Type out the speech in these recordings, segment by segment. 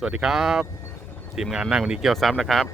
สวัสดีครับทีมงานนั่งวันนี้เกี่ยวซ้ำนะครับ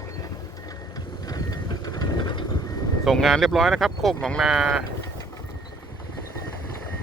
ส่งงานเรียบร้อยนะครับ โคกหนองนา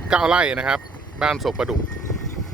เก้าไร่นะครับ บ้านโศกประดุก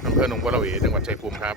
อำเภอหนองบัวระเวจังหวัดชัยภูมิครับ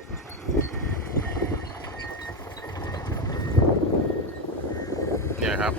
เนี่ยครับ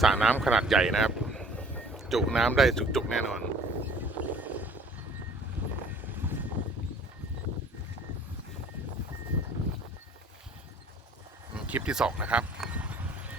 สระน้ำขนาดใหญ่นะครับ จุน้ำได้จุกๆแน่นอน คลิปที่สองนะครับ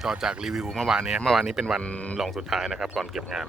ต่อจากรีวิวเมื่อวานนี้เมื่อวานนี้เป็นวันลองสุดท้ายนะครับ ก่อนเก็บงาน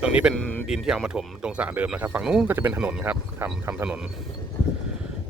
ตรงนี้เป็นดินที่เอามาถมตรงสระเดิมนะครับ ฝั่งนู้นก็จะเป็นถนนครับทำทำถนน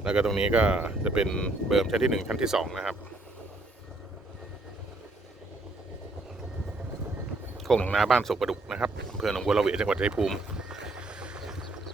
แล้วก็ตรงนี้ก็จะเป็นเบิร์มชั้นที่หนึ่งชั้นที่สองนะครับโค้งหนองนาบ้านสุกประดุกนะครับอำเภอหนองบัวระเวจังหวัดชัยภูมิ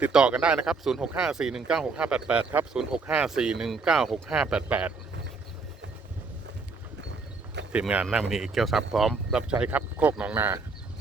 ติดต่อกันได้นะครับ 0654196588 ครับ 0654196588 ทีมงานนั่งวันนี้เกี่ยวซับพร้อม รับใช้ครับ โคกหนองนา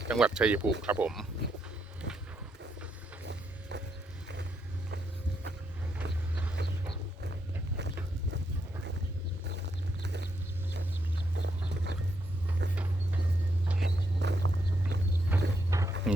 จังหวัดชัยภูมิครับผม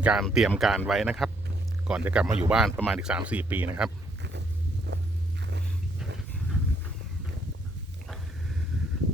การเตรียมการไว้นะครับ ก่อนจะกลับมาอยู่บ้านประมาณอีกสามสี่ปีนะครับ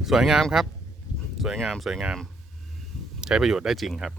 สวยงามครับ สวยงามสวยงาม ใช้ประโยชน์ได้จริงครับ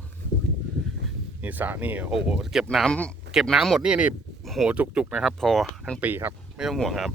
นี่สระนี่โอ้โหเก็บน้ำเก็บน้ำหมดนี่นี่โหจุกๆนะครับ พอทั้งปีครับ ไม่ต้องห่วงครับ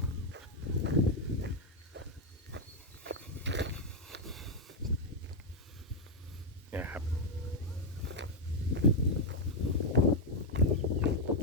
เนี่ยครับ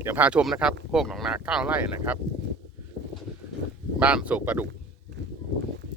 เดี๋ยวพาชมนะครับโคกหนองนาเก้าไร่นะครับ บ้านโศกประดุก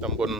ตำบล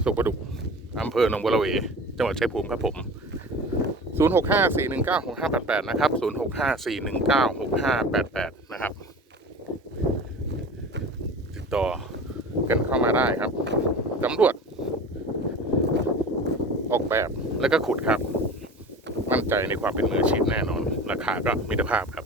โศกประดุกอำเภอหนองบัวระเวจังหวัดชัยภูมิครับผม 0654196588 นะครับ 0654196588 นะครับ ติดต่อกันเข้ามาได้ครับสำรวจ ออกแบบแล้วก็ขุดครับ มั่นใจในความเป็นมืออาชีพแน่นอน ราคาก็มิตรภาพครับ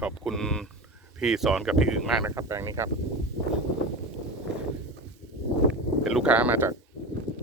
ขอบคุณพี่สอนกับพี่อึ่งมากนะครับ แปลงนี้ครับ เป็นลูกค้ามาจาก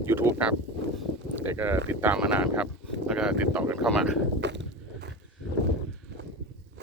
YouTube ครับแต่ก็ติดตามมานานครับ แล้วก็ติดต่อกันเข้ามา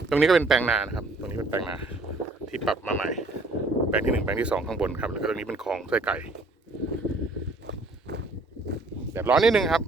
ตรงนี้ก็เป็นแปลงนานะครับ ตรงนี้เป็นแปลงนาที่ปรับมาใหม่ แปลงที่หนึ่งแปลงที่สองข้างบนครับ แล้วก็ตรงนี้เป็นคลองไส้ไก่ แดดร้อนนิดนึงครับ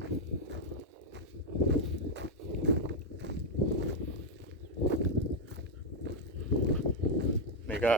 นี่ก็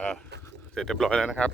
เสร็จเรียบร้อยแล้วนะครับ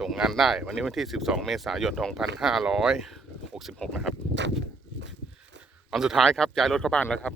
ส่งงานได้วันนี้วันที่ 12 เมษายน 2566 นะครับวันสุดท้ายครับย้ายรถเข้าบ้านแล้วครับ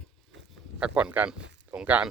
พักผ่อนกันสงการ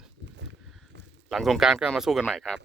หลังสงการก็มาสู้กันใหม่ครับ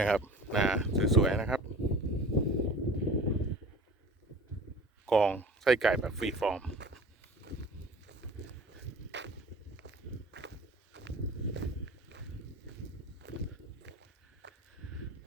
นี่ยครับนาสวยๆนะครับ กองไส้ไก่แบบฟรีฟอร์ม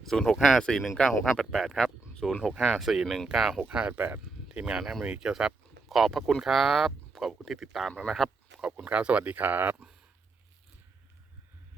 ศูนย์หกห้าสี่หนึ่งเก้าหกห้าแปดแปดครับศูนย์หกห้าสี่หนึ่งเก้าหกห้าแปดทีมงานให้มีเกียวทรัพย์ขอบพระคุณครับ ขอบคุณที่ติดตามแล้วนะครับ ขอบคุณครับ สวัสดีครับ